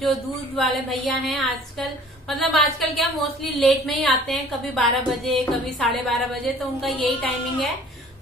जो दूध वाले भैया हैं आजकल मतलब आजकल क्या मोस्टली लेट में ही आते हैं कभी बारह बजे कभी साढ़े बारह बजे तो उनका यही टाइमिंग है।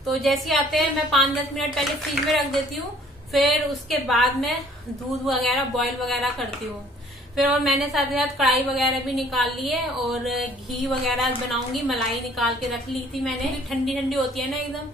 तो जैसे आते हैं मैं पाँच दस मिनट पहले फ्रिज में रख देती हूँ फिर उसके बाद में दूध वगैरह बॉईल वगैरह करती हूँ। फिर और मैंने साथ ही साथ कढ़ाई वगैरह भी निकाल ली है और घी वगैरह बनाऊँगी मलाई निकाल के रख ली थी मैंने। ठंडी ठंडी होती है ना एकदम।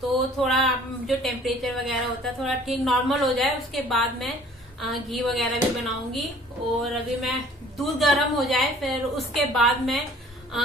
तो थोड़ा जो टेम्परेचर वगैरह होता है थोड़ा ठीक नॉर्मल हो जाए उसके बाद मैं घी वगैरह भी बनाऊँगी और अभी मैं दूध गर्म हो जाए, फिर उसके बाद मैं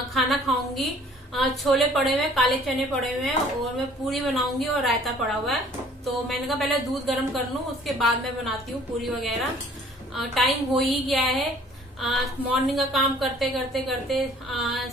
खाना खाऊँगी। छोले पड़े हुए, काले चने पड़े हुए हैं और मैं पूरी बनाऊँगी और रायता पड़ा हुआ है। तो मैंने कहा पहले दूध गर्म कर लूँ, उसके बाद मैं बनाती हूँ पूरी वगैरह। टाइम हो ही गया है। मॉर्निंग का काम करते करते करते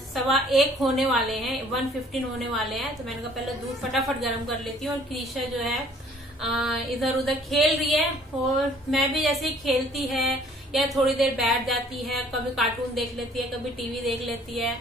सवा एक होने वाले हैं वन फिफ्टीन होने वाले हैं। तो मैंने कहा पहले दूध फटाफट गर्म कर लेती हूँ और क्रीशा जो है इधर उधर खेल रही है और मैं भी जैसे ही खेलती है या थोड़ी देर बैठ जाती है, कभी कार्टून देख लेती है, कभी टीवी देख लेती है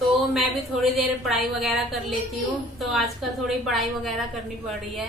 तो मैं भी थोड़ी देर पढ़ाई वगैरह कर लेती हूँ। तो आजकल थोड़ी पढ़ाई वगैरह करनी पड़ रही है।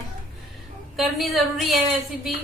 करनी ज़रूरी है वैसे भी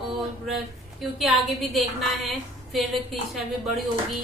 और क्योंकि आगे भी देखना है, फिर कृषा भी बड़ी होगी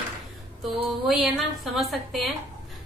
तो वही है ना, समझ सकते हैं।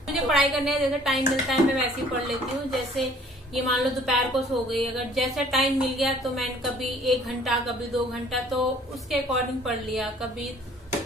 मुझे पढ़ाई करने का जैसे टाइम मिलता है, मैं वैसे ही पढ़ लेती हूँ। जैसे ये मान लो दोपहर को सो गई, अगर जैसे टाइम मिल गया तो मैंने कभी एक घंटा, कभी दो घंटा तो उसके अकॉर्डिंग पढ़ लिया। कभी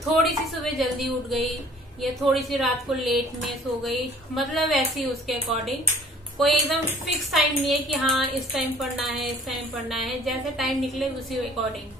थोड़ी सी सुबह जल्दी उठ गई, या थोड़ी सी रात को लेट में सो गई मतलब ही उसके अकॉर्डिंग कोई एकदम फिक्स टाइम नहीं है कि हाँ इस टाइम पढ़ना है, इस टाइम पढ़ना है, जैसे टाइम निकले उसी अकॉर्डिंग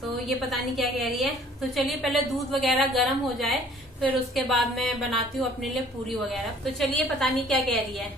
तो ये पता नहीं क्या कह रही है। तो चलिए पहले दूध वगैरह गर्म हो जाए, फिर उसके बाद मैं बनाती हूँ अपने लिए पूरी वगैरह। तो चलिए पता नहीं क्या कह रही है।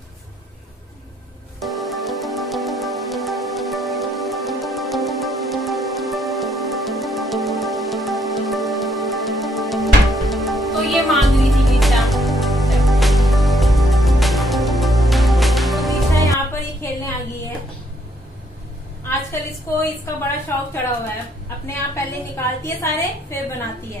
पहले निकालती है सारे फिर बनाती है।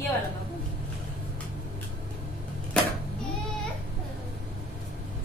ये वाला बाबू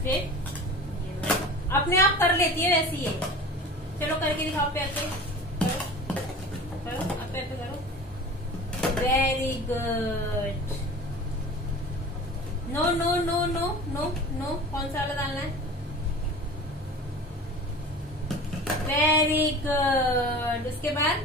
फिर अपने आप कर लेती है वैसे ये। चलो करके दिखाओ पे आके। करो करो आप पे करो। Very good no no no no no no कौन सा वाला डालना है? वेरी गुड उसके बाद?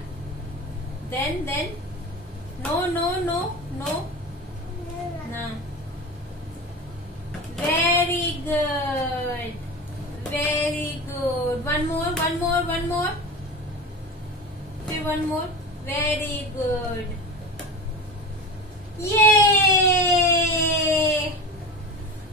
Then then no no no no ना। Very good very good one more one more one more फिर वन मोर वेरी गुड ये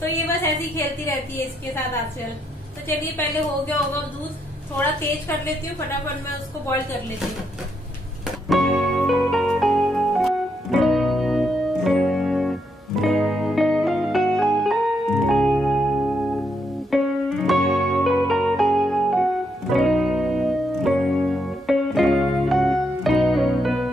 तो ये बस ऐसी खेलती रहती है इसके साथ आजकल। तो चलिए, पहले हो गया होगा दूध। थोड़ा तेज कर लेती हूँ फटाफट मैं उसको बॉईल कर लेती हूँ।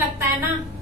लगता है ना?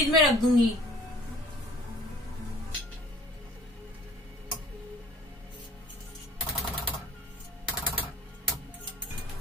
फ्रिज में रख दूँगी।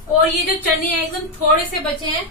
और ये जो चने हैं, एकदम थोड़े से बचे हैं,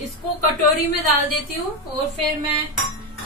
इसको कटोरी में डाल देती हूँ और फिर मैं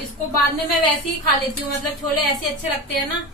इसको बाद में मैं वैसे ही खा लेती हूँ। मतलब छोले ऐसे अच्छे लगते हैं ना।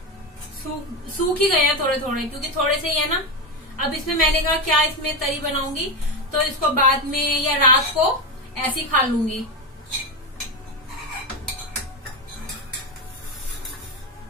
सूख ही गए हैं थोड़े थोड़े क्योंकि थोड़े से ही है ना। अब इसमें मैंने कहा, क्या इसमें तरी बनाऊँगी? तो इसको बाद में या रात को ऐसी खा लूँगी।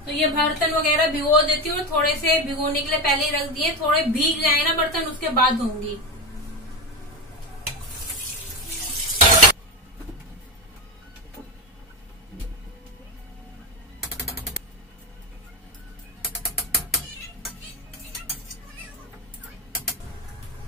तो ये बर्तन वगैरह भिगो देती हूँ, थोड़े से भिगोने के लिए पहले ही रख दिए, थोड़े भीग जाए ना बर्तन, उसके बाद धोऊँगी।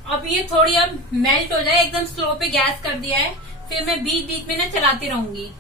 अब ये थोड़ी अब मेल्ट हो जाए, एकदम स्लो पे गैस कर दिया है, फिर मैं बीच बीच में ना चलाती रहूँगी।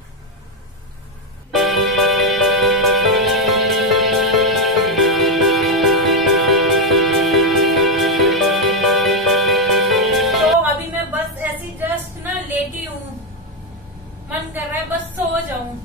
सो जाऊँ।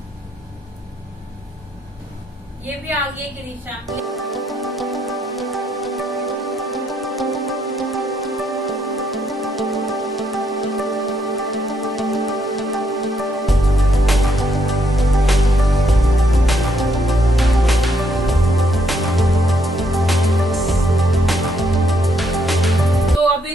ये भी आ गई गिरीशा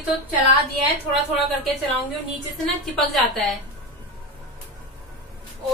तो चला दिया है थोड़ा थोड़ा करके चलाऊँगी और नीचे से ना चिपक जाता है।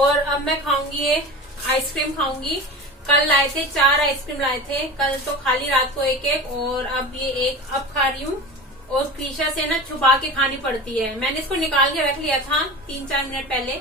और अब मैं खाऊँगी ये आइसक्रीम खाऊँगी। कल लाए थे चार आइसक्रीम लाए थे। कल तो खाली रात को एक एक और अब ये एक अब खा रही हूँ। और क्रीशा से ना छुपा के खानी पड़ती है। मैंने इसको निकाल के रख लिया था तीन चार मिनट पहले।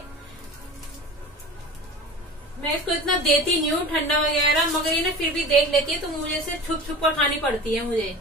मैं इसको इतना देती नहीं हूँ, ठंडा वगैरह, मगर ये ना फिर भी देख लेती है तो मुझे इसे छुप छुप कर खानी पड़ती है मुझे।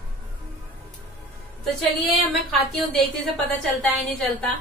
तो चलिए मैं खाती हूँ, देखते से पता चलता है नहीं चलता।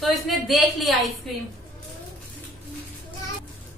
तो इसने देख लिया आइसक्रीम।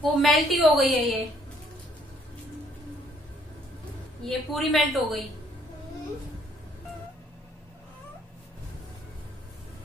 वो मेल्ट ही हो गई है ये। ये पूरी मेल्ट हो गई।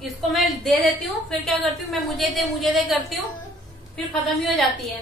इसको मैं दे देती हूँ, फिर क्या करती हूँ? मैं मुझे दे मुझे दे करती हूँ, फिर खत्म ही हो जाती है।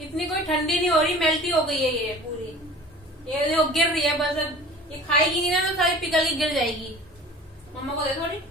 इतनी कोई ठंडी नहीं हो रही, मेल्टी हो गई है ये पूरी। ये जो गिर रही है, बस अब ये खाएगी नहीं ना तो सारी पिघल की गिर जाएगी। मम्मा को दे थोड़ी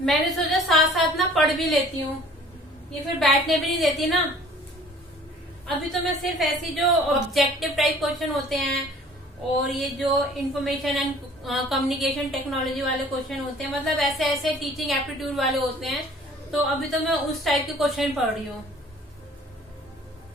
मैंने सोचा साथ साथ ना पढ़ भी लेती हूँ। ये फिर बैठने भी नहीं देती ना। अभी तो मैं सिर्फ़ ऐसी जो ऑब्जेक्टिव टाइप क्वेश्चन होते हैं और ये जो इंफॉर्मेशन एंड कम्युनिकेशन टेक्नोलॉजी वाले क्वेश्चन होते हैं मतलब ऐसे ऐसे टीचिंग एप्टीट्यूड वाले होते हैं तो अभी तो मैं उस टाइप के क्वेश्चन पढ़ रही हूँ।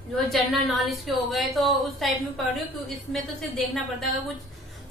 जो जनरल नॉलेज के हो गए तो उस टाइप में पढ़ रही हूँ इसमें तो सिर्फ़ देखना पड़ता है। अगर कुछ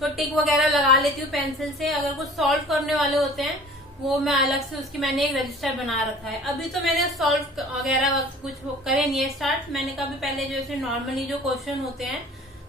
तो टिक वगैरह लगा लेती हूँ पेंसिल से, अगर कुछ सॉल्व करने वाले होते हैं, वो मैं अलग से उसकी मैंने एक रजिस्टर बना रखा है। अभी तो मैंने सॉल्व वगैरह कुछ करे नहीं है स्टार्ट मैंने कभी पहले जैसे नॉर्मली जो क्वेश्चन होते हैं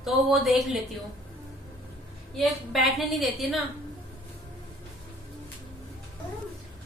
तो वो देख लेती हूँ। ये बैठने नहीं देती ना।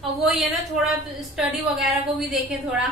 अब वो ये ना थोड़ा स्टडी वगैरह को भी देखे थोड़ा।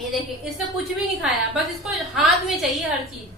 ये देखिए इसने कुछ भी नहीं खाया, बस इसको हाथ में चाहिए हर चीज़।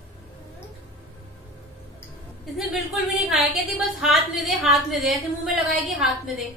इसने बिल्कुल भी नहीं खाया, कहती बस हाथ में दे, हाथ में दे, ऐसे मुँह में लगाएगी हाथ में दे।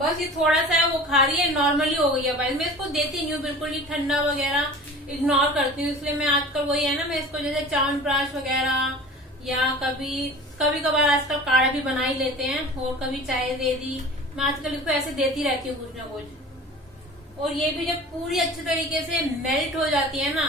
बस ये थोड़ा सा वो खा रही है नॉर्मली हो गई है। भाई, मैं इसको देती नहीं हूँ, बिल्कुल ही ठंडा वगैरह इग्नोर करती हूँ। इसलिए मैं आजकल वही है ना, मैं इसको जैसे चावन प्राश वगैरह या कभी कभी कभार आजकल काढ़ा भी बना ही लेते हैं, और कभी चाय दे दी। मैं आजकल इसको ऐसे देती रहती हूँ कुछ ना कुछ। और ये भी जब पूरी अच्छे तरीके से मेल्ट हो जाती है ना,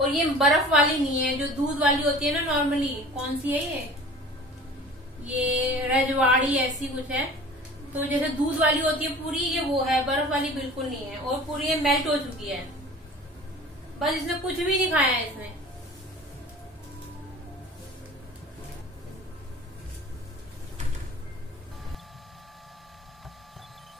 और ये बर्फ़ वाली नहीं है, जो दूध वाली होती है ना नॉर्मली कौन सी है ये? ये रजवाड़ी ऐसी कुछ है। तो जैसे दूध वाली होती है पूरी, ये वो है, बर्फ़ वाली बिल्कुल नहीं है, और पूरी ये मेल्ट हो चुकी है। बस इसने कुछ भी नहीं खाया है इसमें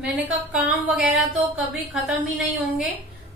मैंने कहा, काम वगैरह तो कभी खत्म ही नहीं होंगे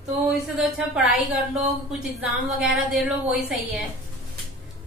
तो इससे तो अच्छा पढ़ाई कर लो, कुछ एग्ज़ाम वगैरह दे लो, वही सही है।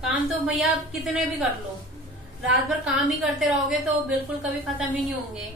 काम तो भैया कितने भी कर लो। रात भर काम ही करते रहोगे तो बिल्कुल कभी खत्म ही नहीं होंगे।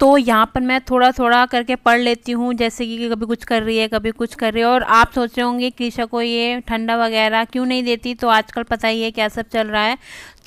तो यहाँ पर मैं थोड़ा थोड़ा करके पढ़ लेती हूँ, जैसे कि कभी कुछ कर रही है, कभी कुछ कर रही है, और आप सोच रहे होंगे कृषा को ये ठंडा वगैरह क्यों नहीं देती? तो आजकल पता ही है क्या सब चल रहा है।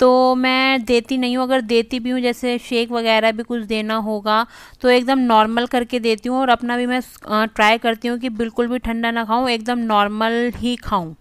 तो मैं देती नहीं हूँ, अगर देती भी हूँ, जैसे शेक वगैरह भी कुछ देना होगा तो एकदम नॉर्मल करके देती हूँ, और अपना भी मैं ट्राई करती हूँ कि बिल्कुल भी ठंडा ना खाऊँ, एकदम नॉर्मल ही खाऊँ।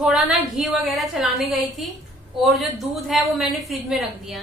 थोड़ा ना घी वगैरह चलाने गई थी, और जो दूध है वो मैंने फ्रिज में रख दिया।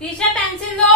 पीछे पेंसिल दो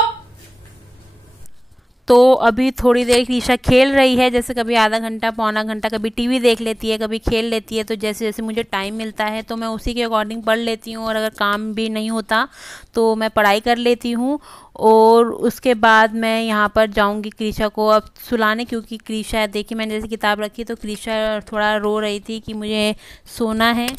तो अभी थोड़ी देर ईशा खेल रही है, जैसे कभी आधा घंटा, पौना घंटा कभी टीवी देख लेती है, कभी खेल लेती है तो जैसे जैसे मुझे टाइम मिलता है तो मैं उसी के अकॉर्डिंग पढ़ लेती हूँ, और अगर काम भी नहीं होता तो मैं पढ़ाई कर लेती हूँ, और उसके बाद मैं यहाँ पर जाऊँगी क्रीशा को अब सुलाने, क्योंकि क्रीशा, देखिए मैंने जैसे किताब रखी तो क्रीशा थोड़ा रो रही थी कि मुझे सोना है।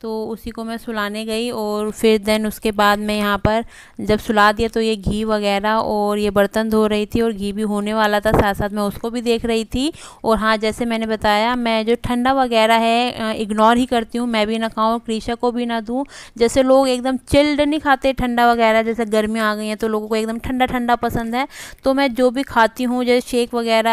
तो उसी को मैं सुलाने गई और फिर देन उसके बाद मैं यहाँ पर जब सुला दिया तो ये घी वगैरह और ये बर्तन धो रही थी और घी भी होने वाला था साथ साथ मैं उसको भी देख रही थी। और हाँ जैसे मैंने बताया, मैं जो ठंडा वगैरह है इग्नोर ही करती हूँ, मैं भी ना खाऊँ क्रीशा को भी ना दूँ। जैसे लोग एकदम चिल्ड नहीं खाते ठंडा वगैरह, जैसे गर्मी आ गई है तो लोगों को एकदम ठंडा ठंडा पसंद है तो मैं जो भी खाती हूँ, जैसे शेक वगैरह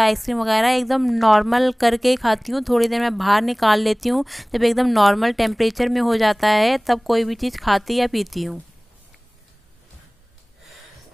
आइसक्रीम वगैरह, एकदम नॉर्मल करके खाती हूँ। थोड़ी देर मैं बाहर निकाल लेती हूँ, जब एकदम नॉर्मल टेम्परेचर में हो जाता है, तब कोई भी चीज़ खाती या पीती हूँ।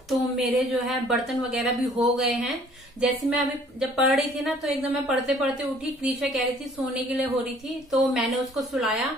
तो मेरे जो है, बर्तन वगैरह भी हो गए हैं। जैसे मैं अभी जब पढ़ रही थी ना तो एकदम मैं पढ़ते पढ़ते उठी, क्रीशा कह रही थी, सोने के लिए हो रही थी तो मैंने उसको सुलाया,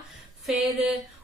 फिर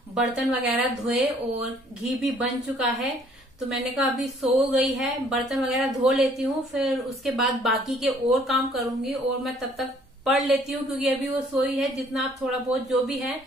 बर्तन वगैरह धोए और घी भी बन चुका है। तो मैंने कहा, अभी सो गई है, बर्तन वगैरह धो लेती हूँ, फिर उसके बाद बाकी के और काम करूँगी और मैं तब तक पढ़ लेती हूँ, क्योंकि अभी वो सोई है, जितना आप थोड़ा बहुत जो भी है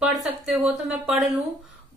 पढ़ सकते हो तो मैं पढ़ लू।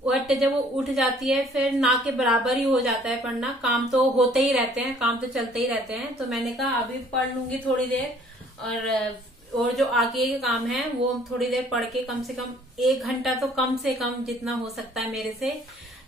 बट जब वो उठ जाती है, फिर ना के बराबर ही हो जाता है पढ़ना। काम तो होते ही रहते हैं, काम तो चलते ही रहते हैं। तो मैंने कहा, अभी पढ़ लूँगी थोड़ी देर। और और जो आगे के काम है, वो थोड़ी देर पढ़ के कम से कम एक घंटा तो कम से कम जितना हो सकता है मेरे से।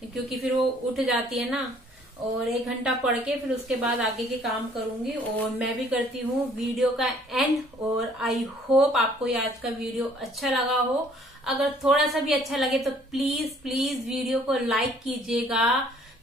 क्योंकि फिर वो उठ जाती है ना, और एक घंटा पढ़ के फिर उसके बाद आगे के काम करूँगी। और मैं भी करती हूँ। वीडियो का एंड और आई होप आपको ये आज का वीडियो अच्छा लगा हो। अगर थोड़ा सा भी अच्छा लगे तो प्लीज़ प्लीज़ वीडियो को लाइक कीजिएगा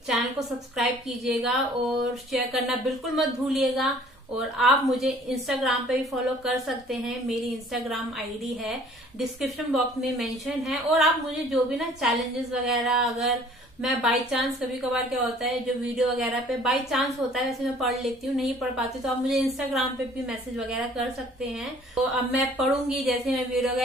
चैनल को सब्सक्राइब कीजिएगा और शेयर करना बिल्कुल मत भूलिएगा। और आप मुझे इंस्टाग्राम पे भी फॉलो कर सकते हैं। मेरी इंस्टाग्राम आईडी है। डिस्क्रिप्शन बॉक्स में मेंशन है। और आप मुझे जो भी ना चैलेंजेस वगैरह अगर मैं बाई चांस कभी कभार क्या होता है, जो वीडियो वगैरह पे बाई चांस होता है, वैसे मैं पढ़ लेती हूँ, नहीं पढ़ पाती तो आप मुझे इंस्टाग्राम पे भी मैसेज वगैरह कर सकते हैं। तो अब मैं पढ़ूँगी, जैसे मैं वीडियो का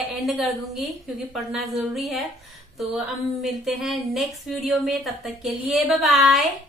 एंड कर दूँगी, क्योंकि पढ़ना ज़रूरी है। तो अब मिलते हैं नेक्स्ट वीडियो में, तब तक के लिए बाय बाय